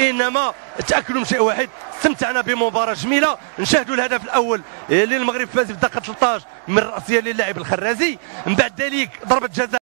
إنما تأكلوا من شيء واحد استمتعنا بمباراة جميلة نشاهدوا الهدف الأول للمغرب فاز في الدقيقه 13 من رأسية للاعب الخرازي من بعد ذلك ضربة جزاء